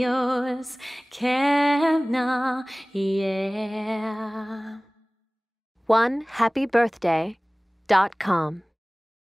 yours, Kemna, yeah. One happy birthday dot com.